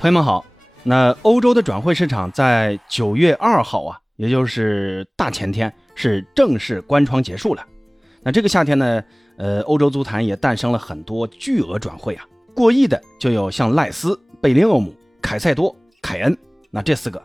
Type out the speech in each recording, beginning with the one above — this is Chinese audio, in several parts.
朋友们好，那欧洲的转会市场在九月二号啊，也就是大前天是正式关窗结束了。那这个夏天呢，呃，欧洲足坛也诞生了很多巨额转会啊，过亿的就有像赖斯、贝林厄姆、凯塞多、凯恩，那这四个，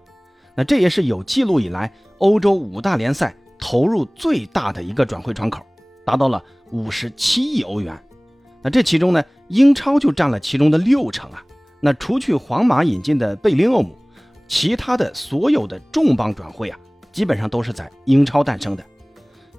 那这也是有记录以来欧洲五大联赛投入最大的一个转会窗口，达到了五十七亿欧元。那这其中呢，英超就占了其中的六成啊。那除去皇马引进的贝林厄姆，其他的所有的重磅转会啊，基本上都是在英超诞生的。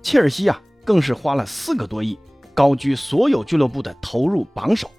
切尔西啊，更是花了四个多亿，高居所有俱乐部的投入榜首。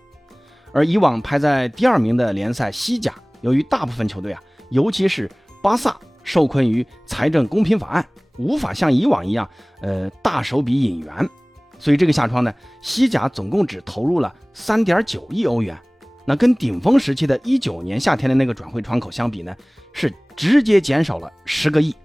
而以往排在第二名的联赛西甲，由于大部分球队啊，尤其是巴萨受困于财政公平法案，无法像以往一样，呃，大手笔引援，所以这个夏窗呢，西甲总共只投入了三点九亿欧元。那跟顶峰时期的一九年夏天的那个转会窗口相比呢，是直接减少了十个亿。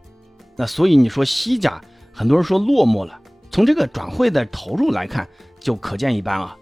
那所以你说西甲很多人说落寞了，从这个转会的投入来看就可见一斑啊。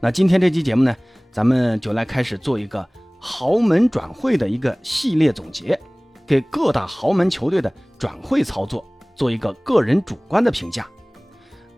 那今天这期节目呢，咱们就来开始做一个豪门转会的一个系列总结，给各大豪门球队的转会操作做一个个人主观的评价。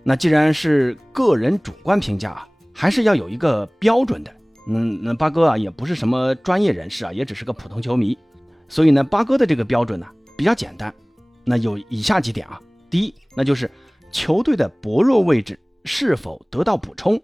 那既然是个人主观评价啊，还是要有一个标准的。嗯，那八哥啊也不是什么专业人士啊，也只是个普通球迷，所以呢，八哥的这个标准呢比较简单，那有以下几点啊。第一，那就是球队的薄弱位置是否得到补充。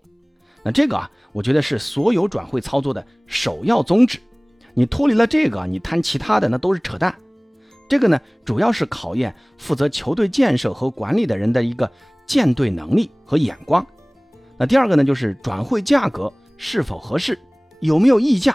那这个啊，我觉得是所有转会操作的首要宗旨。你脱离了这个，你谈其他的那都是扯淡。这个呢，主要是考验负责球队建设和管理的人的一个建队能力和眼光。那第二个呢，就是转会价格。是否合适，有没有溢价？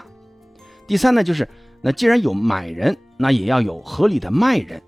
第三呢，就是那既然有买人，那也要有合理的卖人。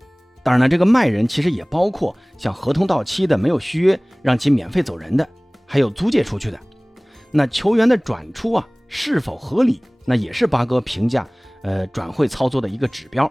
当然了，这个卖人其实也包括像合同到期的没有续约，让其免费走人的，还有租借出去的。那球员的转出啊，是否合理？那也是八哥评价呃转会操作的一个指标。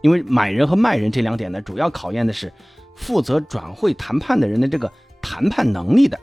因为买人和卖人这两点呢，主要考验的是负责转会谈判的人的这个谈判能力的。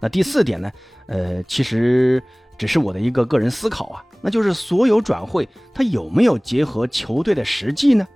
那第四点呢？呃，其实只是我的一个个人思考啊，那就是所有转会它有没有结合球队的实际呢？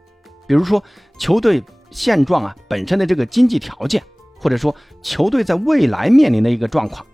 比如说球队现状啊本身的这个经济条件，或者说球队在未来面临的一个状况。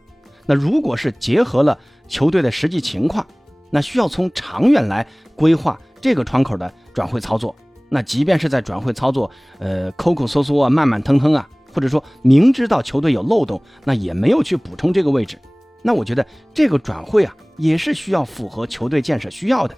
那如果是结合了球队的实际情况，那需要从长远来规划这个窗口的转会操作。那即便是在转会操作，呃，抠抠搜搜啊，慢慢腾腾啊。或者说明知道球队有漏洞，那也没有去补充这个位置，那我觉得这个转会啊也是需要符合球队建设需要的。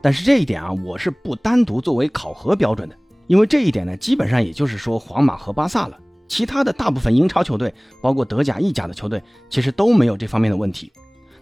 但是这一点啊，我是不单独作为考核标准的，因为这一点呢，基本上也就是说皇马和巴萨了，其他的大部分英超球队，包括德甲、意甲的球队，其实都没有这方面的问题。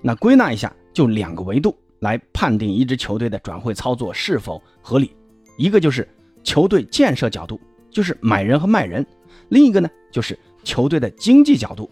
那归纳一下，就两个维度来判定一支球队的转会操作是否合理，一个就是球队建设角度，就是买人和卖人。另一个呢，就是球队的经济角度，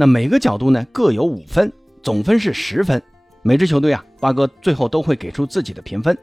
那每个角度呢各有五分，总分是十分。每支球队啊，八哥最后都会给出自己的评分。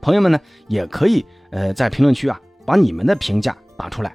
朋友们呢，也可以呃在评论区啊把你们的评价打出来。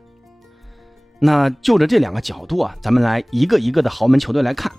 那就着这两个角度啊，咱们来一个一个的豪门球队来看。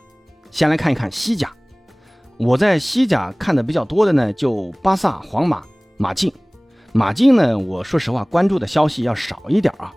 先来看一看西甲，我在西甲看的比较多的呢，就巴萨、皇马、马竞。马竞呢，我说实话关注的消息要少一点啊。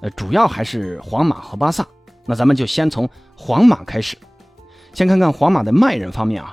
呃，主要还是皇马和巴萨。那咱们就先从皇马开始，先看看皇马的卖人方面啊。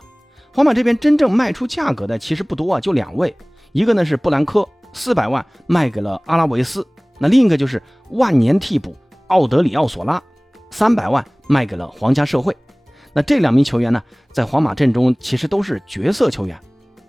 皇马这边真正卖出价格的其实不多啊，就两位，一个呢是布兰科，四百万卖给了阿拉维斯；那另一个就是万年替补奥德里奥索拉，三百万卖给了皇家社会。那这两名球员呢，在皇马阵中其实都是角色球员，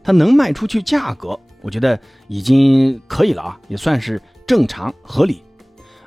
他能卖出去价格，我觉得已经可以了啊，也算是正常合理。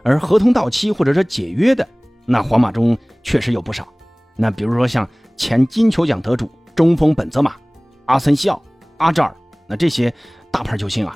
而合同到期或者说解约的，那皇马中确实有不少。那比如说像前金球奖得主中锋本泽马、阿森西奥、阿扎尔，那这些大牌球星啊。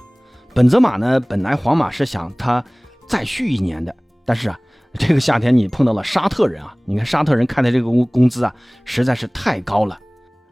本泽马呢，本来皇马是想他再续一年的，但是啊，这个夏天你碰到了沙特人啊，你看沙特人开的这个工工资啊，实在是太高了。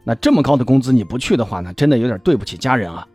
那这么高的工资你不去的话呢，真的有点对不起家人啊。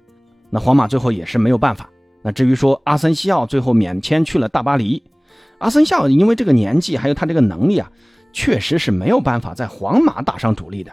那皇马最后也是没有办法。那至于说阿森西奥最后免签去了大巴黎。阿森夏因为这个年纪，还有他这个能力啊，确实是没有办法在皇马打上主力的。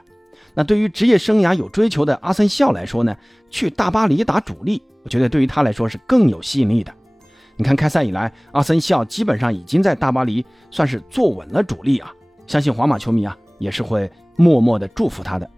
那对于职业生涯有追求的阿森西奥来说呢，去大巴黎打主力，我觉得对于他来说是更有吸引力的。你看开赛以来，阿森西奥基本上已经在大巴黎算是坐稳了主力啊，相信皇马球迷啊也是会默默的祝福他的。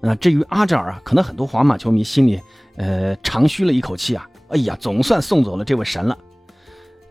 那至于阿扎尔啊，可能很多皇马球迷心里呃长吁了一口气啊，哎呀，总算送走了这位神了。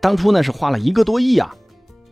当初呢是花了一个多亿啊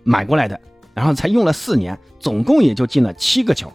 买过来的，然后才用了四年，总共也就进了七个球。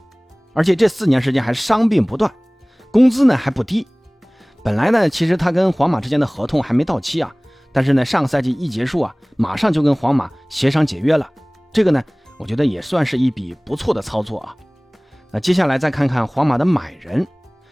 而且这四年时间还伤病不断，工资呢还不低。本来呢，其实他跟皇马之间的合同还没到期啊，但是呢，上个赛季一结束啊，马上就跟皇马协商解约了。这个呢，我觉得也算是一笔不错的操作啊。那接下来再看看皇马的买人，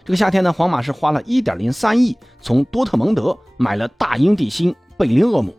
这个夏天呢，皇马是花了一点零三亿从多特蒙德买了大英帝星贝林厄姆，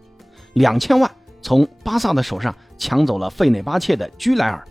两千万从巴萨的手上抢走了费内巴切的居莱尔，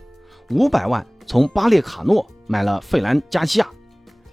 五百万从巴列卡诺。买了费兰加西亚，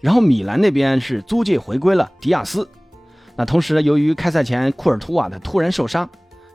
然后米兰那边是租借回归了迪亚斯。那同时，由于开赛前库尔图瓦的突然受伤，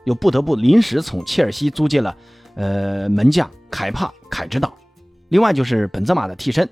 又不得不临时从切尔西租借了呃门将凯帕凯指导。另外就是本泽马的替身，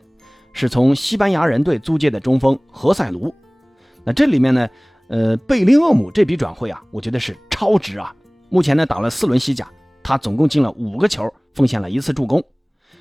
是从西班牙人队租借的中锋何塞卢。那这里面呢，呃贝林厄姆这笔转会啊，我觉得是超值啊。目前呢打了四轮西甲，他总共进了五个球，奉献了一次助攻。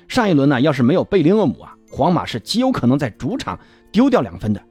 上一轮呢，要是没有贝林厄姆啊。皇马是极有可能在主场丢掉两分的。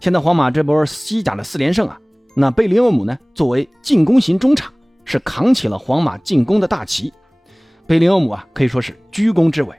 现在皇马这波西甲的四连胜啊，那贝林厄姆呢，作为进攻型中场，是扛起了皇马进攻的大旗。贝林厄姆啊，可以说是居功至伟。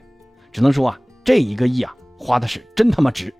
只能说啊，这一个亿啊，花的是真他妈值。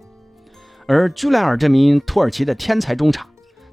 而居莱尔这名土耳其的天才中场，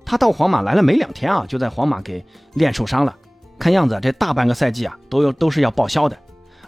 他到皇马来了没两天啊，就在皇马给练受伤了。看样子这大半个赛季啊，都有都是要报销的。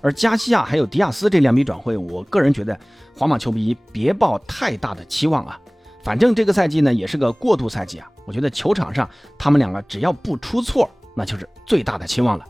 而加西亚还有迪亚斯这两笔转会，我个人觉得皇马球迷别抱太大的期望啊。反正这个赛季呢也是个过渡赛季啊，我觉得球场上他们两个只要不出错，那就是最大的期望了。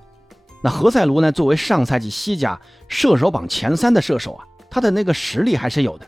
那何塞卢呢，作为上赛季西甲射手榜前三的射手啊，他的那个实力还是有的，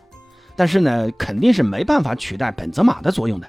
但是呢肯定是没办法取代本泽马的作用的。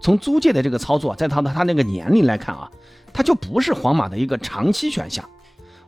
从租借的这个操作，在他的他那个年龄来看啊，他就不是皇马的一个长期选项。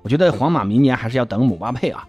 我觉得皇马明年还是要等姆巴佩啊。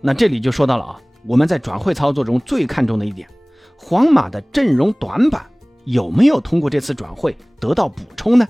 那这里就说到了啊，我们在转会操作中最看重的一点，皇马的阵容短板有没有通过这次转会得到补充呢？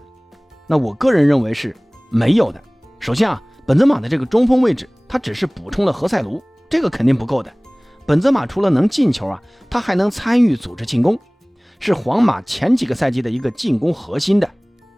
那我个人认为是没有的。首先啊，本泽马的这个中锋位置，他只是补充了何塞卢，这个肯定不够的。本泽马除了能进球啊，他还能参与组织进攻，是皇马前几个赛季的一个进攻核心的。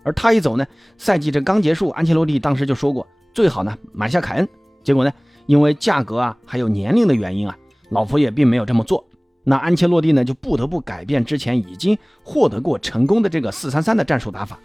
而他一走呢，赛季这刚结束，安切洛蒂当时就说过。最好呢买下凯恩，结果呢，因为价格啊还有年龄的原因啊，老佛爷并没有这么做。那安切洛蒂呢就不得不改变之前已经获得过成功的这个四三三的战术打法，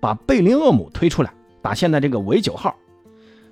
把贝林厄姆推出来打现在这个伪九号。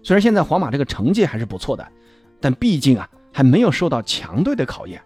虽然现在皇马这个成绩还是不错的，但毕竟啊还没有受到强队的考验。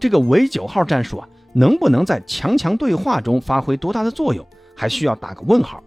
这个伪九号战术啊能不能在强强对话中发挥多大的作用，还需要打个问号。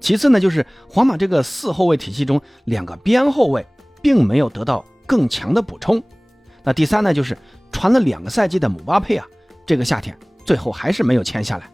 其次呢，就是皇马这个四后卫体系中，两个边后卫并没有得到更强的补充。那第三呢，就是传了两个赛季的姆巴佩啊，这个夏天最后还是没有签下来。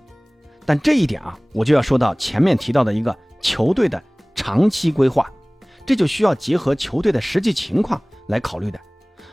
但这一点啊，我就要说到前面提到的一个球队的长期规划，这就需要结合球队的实际情况来考虑的。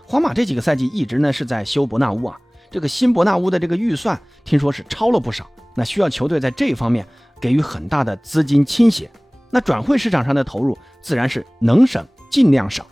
皇马这几个赛季一直呢是在修伯纳乌啊，这个新伯纳乌的这个预算听说是超了不少，那需要球队在这方面。给予很大的资金倾斜，那转会市场上的投入自然是能省尽量省。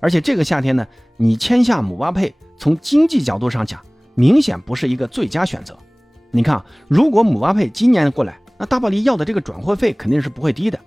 而且这个夏天呢，你签下姆巴佩，从经济角度上讲，明显不是一个最佳选择。你看啊，如果姆巴佩今年过来，那大巴黎要的这个转会费肯定是不会低的。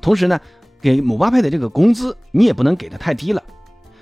同时呢，给姆巴佩的这个工资你也不能给的太低了。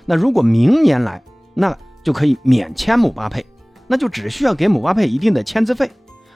那如果明年来，那就可以免签姆巴佩，那就只需要给姆巴佩一定的签字费。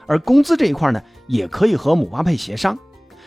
而工资这一块呢，也可以和姆巴佩协商，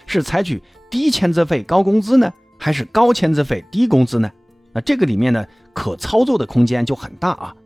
是采取低签字费高工资呢，还是高签字费低工资呢？那这个里面呢，可操作的空间就很大啊。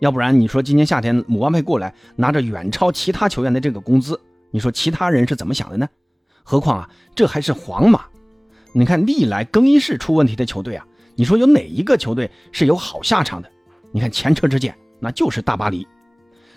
要不然你说今年夏天姆巴佩过来拿着远超其他球员的这个工资，你说其他人是怎么想的呢？何况啊，这还是皇马。你看历来更衣室出问题的球队啊，你说有哪一个球队是有好下场的？你看前车之鉴，那就是大巴黎。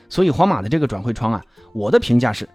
所以皇马的这个转会窗啊，我的评价是，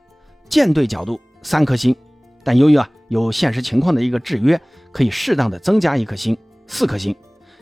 舰队角度三颗星，但由于啊有现实情况的一个制约，可以适当的增加一颗星，四颗星；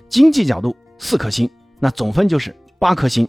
经济角度四颗星，那总分就是八颗星。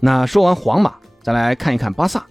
那说完皇马，再来看一看巴萨。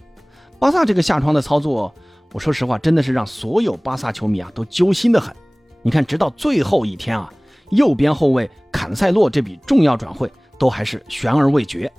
巴萨这个下窗的操作，我说实话，真的是让所有巴萨球迷啊都揪心的很。你看，直到最后一天啊，右边后卫坎塞洛这笔重要转会都还是悬而未决。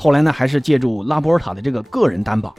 后来呢，还是借助拉波尔塔的这个个人担保，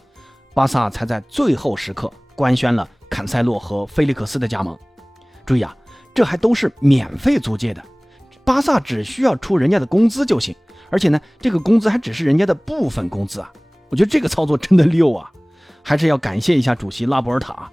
巴萨才在最后时刻官宣了坎塞洛和菲利克斯的加盟。注意啊，这还都是免费租借的，巴萨只需要出人家的工资就行，而且呢，这个工资还只是人家的部分工资啊。我觉得这个操作真的溜啊，还是要感谢一下主席拉波尔塔。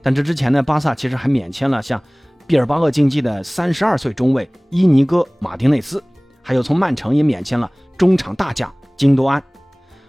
但这之前呢，巴萨其实还免签了像毕尔巴鄂竞技的三十二岁中卫伊尼戈·马丁内斯，还有从曼城也免签了中场大将。京多安，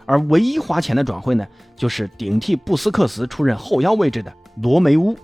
而唯一花钱的转会呢，就是顶替布斯克茨出任后腰位置的罗梅乌。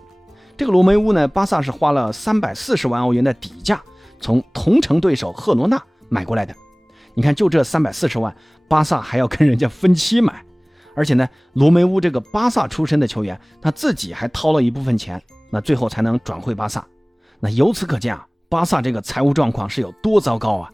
这个罗梅乌呢，巴萨是花了三百四十万欧元的底价从同城对手赫罗纳买过来的。你看，就这三百四十万，巴萨还要跟人家分期买，而且呢，罗梅乌这个巴萨出身的球员，他自己还掏了一部分钱，那最后才能转会巴萨。那由此可见啊，巴萨这个财务状况是有多糟糕啊！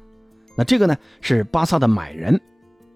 那这个呢，是巴萨的买人。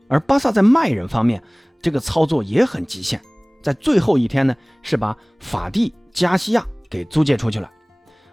而巴萨在卖人方面，这个操作也很极限，在最后一天呢，是把法蒂、加西亚给租借出去了。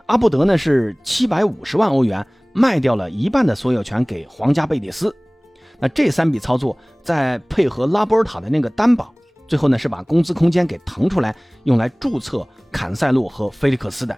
阿布德呢是七百五十万欧元卖掉了一半的所有权给皇家贝蒂斯。那这三笔操作再配合拉波尔塔的那个担保，最后呢是把工资空间给腾出来，用来注册坎塞洛和菲利克斯的。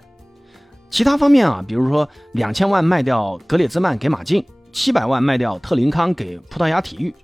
其他方面啊，比如说两千万卖掉格列兹曼给马竞，七百万卖掉特林康给葡萄牙体育。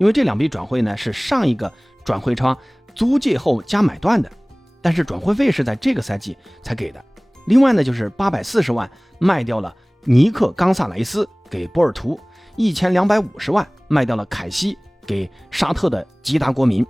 因为这两笔转会呢是上一个转会窗租借后加买断的，但是转会费是在这个赛季才给的。另外呢就是八百四十万卖掉了尼克冈萨雷斯给波尔图，一千两百五十万卖掉了凯西给沙特的吉达国民。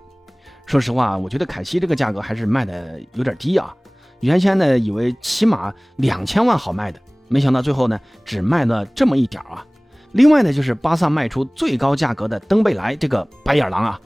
说实话，我觉得凯西这个价格还是卖的有点低啊。原先呢以为起码两千万好卖的，没想到最后呢只卖了这么一点啊。另外呢，就是巴萨卖出最高价格的登贝莱这个白眼狼啊，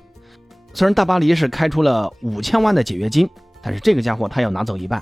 虽然大巴黎是开出了五千万的解约金，但是这个家伙他要拿走一半。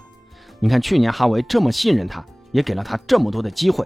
你看去年哈维这么信任他，也给了他这么多的机会，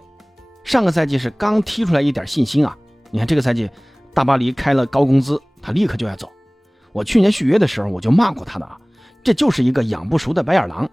上个赛季是刚踢出来一点信心啊。你看这个赛季，大巴黎开了高工资，他立刻就要走。我去年续约的时候我就骂过他的啊，这就是一个养不熟的白眼狼。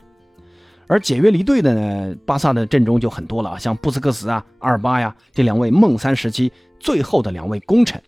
而解约离队的呢，巴萨的阵中就很多了，像布斯克茨啊、阿尔巴呀这两位梦三时期最后的两位功臣，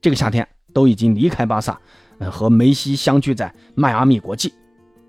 这个夏天都已经离开巴萨，呃，和梅西相聚在迈阿密国际。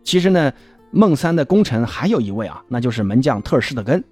其实呢，梦三的功臣还有一位啊，那就是门将特尔施特根。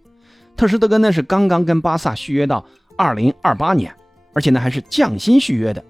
特尔施特根呢是刚刚跟巴萨续约到二零二八年，而且呢还是降薪续约的。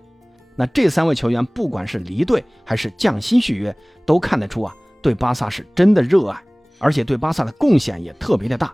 那这三位球员不管是离队还是降薪续约，都看得出啊，对巴萨是真的热爱。而且对巴萨的贡献也特别的大，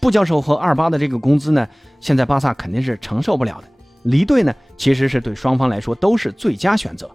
布教授和二八的这个工资呢，现在巴萨肯定是承受不了的。离队呢，其实是对双方来说都是最佳选择。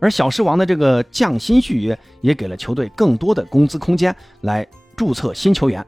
而小狮王的这个降薪续约，也给了球队更多的工资空间来注册新球员。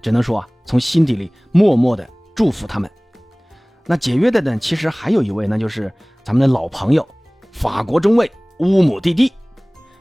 只能说啊，从心底里默默的祝福他们。那解约的呢，其实还有一位，那就是咱们的老朋友，法国中卫乌姆蒂蒂。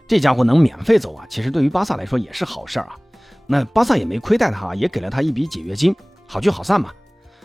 这家伙能免费走啊，其实对于巴萨来说也是好事儿啊。那巴萨也没亏待他，也给了他一笔解约金，好聚好散嘛。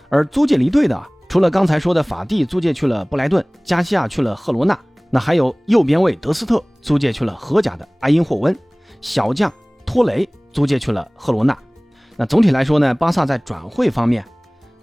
而租借离队的，除了刚才说的法蒂租借去了布莱顿，加西亚去了赫罗纳，那还有右边卫德斯特租借去了荷甲的埃因霍温，小将托雷租借去了赫罗纳。那总体来说呢，巴萨在转会方面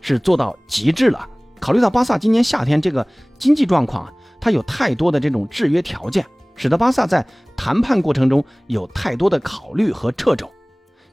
是做到极致了。考虑到巴萨今年夏天这个经济状况啊，它有太多的这种制约条件，使得巴萨在谈判过程中有太多的考虑和掣肘。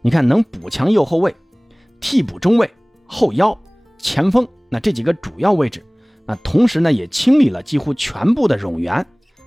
你看，能补强右后卫、替补中卫、后腰、前锋，那这几个主要位置，那同时呢也清理了几乎全部的冗员，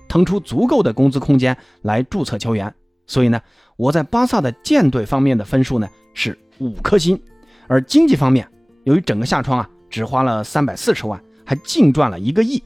腾出足够的工资空间来注册球员。所以呢，我在巴萨的舰队方面的分数呢是五颗星。而经济方面，由于整个夏窗啊只花了三百四十万，还净赚了一个亿，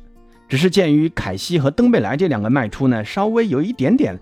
只是鉴于凯西和登贝莱这两个卖出呢稍微有一点点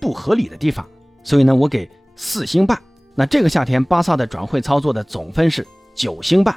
不合理的地方，所以呢我给四星半。那这个夏天，巴萨的转会操作的总分是九星半。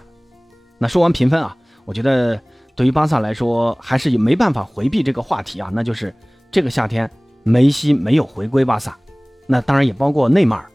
那说完评分啊，我觉得对于巴萨来说，还是没办法回避这个话题啊，那就是这个夏天梅西没有回归巴萨，那当然也包括内马尔。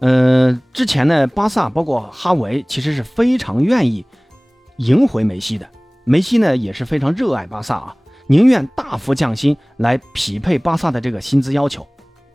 嗯，之前呢，巴萨包括哈维其实是非常愿意赢回梅西的。梅西呢也是非常热爱巴萨啊，宁愿大幅降薪来匹配巴萨的这个薪资要求。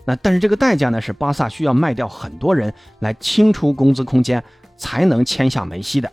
那但是这个代价呢是巴萨需要卖掉很多人来清出工资空间，才能签下梅西的。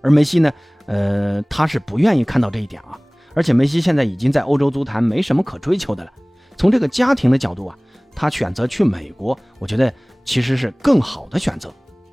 而梅西呢，呃，他是不愿意看到这一点啊。而且梅西现在已经在欧洲足坛没什么可追求的了。从这个家庭的角度啊，他选择去美国，我觉得其实是更好的选择。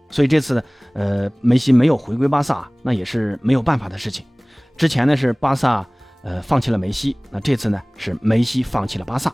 所以这次呢，呃，梅西没有回归巴萨，那也是没有办法的事情。之前呢是巴萨，呃，放弃了梅西，那这次呢是梅西放弃了巴萨。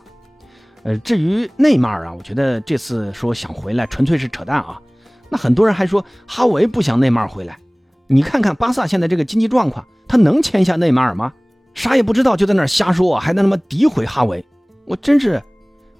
呃，至于内马尔啊，我觉得这次说想回来纯粹是扯淡啊。那很多人还说哈维不想内马尔回来，你看看巴萨现在这个经济状况，他能签下内马尔吗？啥也不知道就在那瞎说，还在那么诋毁哈维，我真是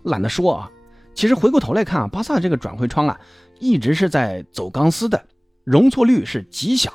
懒得说啊。其实回过头来看啊，巴萨这个转会窗啊，一直是在走钢丝的，容错率是极小，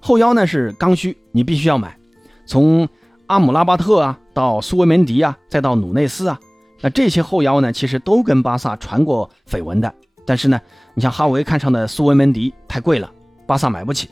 后腰呢是刚需，你必须要买。从阿姆拉巴特啊，到苏维门迪啊，再到努内斯啊。那这些后腰呢，其实都跟巴萨传过绯闻的。但是呢，你像哈维看上的苏维门迪太贵了，巴萨买不起；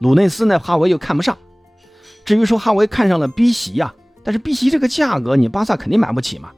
鲁内斯呢，哈维又看不上。至于说哈维看上了 B 席呀，但是 B 席这个价格，你巴萨肯定买不起嘛。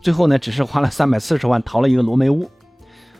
最后呢，只是花了三百四十万淘了一个罗梅乌。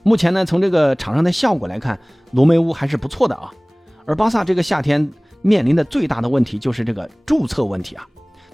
目前呢，从这个场上的效果来看，罗梅乌还是不错的啊。而巴萨这个夏天面临的最大的问题就是这个注册问题啊。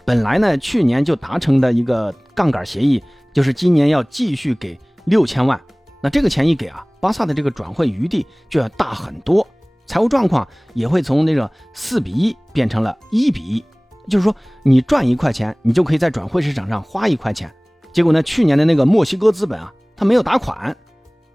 本来呢，去年就达成的一个杠杆协议。就是今年要继续给六千万，那这个钱一给啊，巴萨的这个转会余地就要大很多，财务状况也会从那个四比一变成了一比一，就是说你赚一块钱，你就可以在转会市场上花一块钱。结果呢，去年的那个墨西哥资本啊，他没有打款，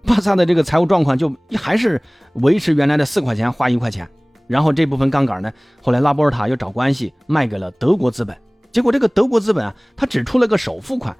巴萨的这个财务状况就还是维持原来的四块钱花一块钱。然后这部分杠杆呢，后来拉波尔塔又找关系卖给了德国资本，结果这个德国资本啊，他只出了个首付款。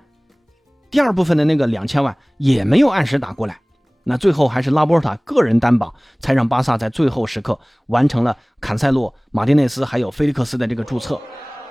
第二部分的那个两千万也没有按时打过来，那最后还是拉波尔塔个人担保，才让巴萨在最后时刻完成了坎塞洛、马丁内斯还有菲利克斯的这个注册。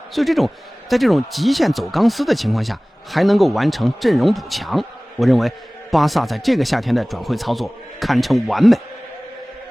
所以这种在这种极限走钢丝的情况下，还能够完成阵容补强，我认为巴萨在这个夏天的转会操作堪称完美。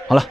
好了，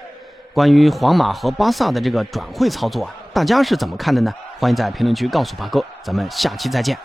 关于皇马和巴萨的这个转会操作啊，大家是怎么看的呢？欢迎在评论区告诉八哥，咱们下期再见。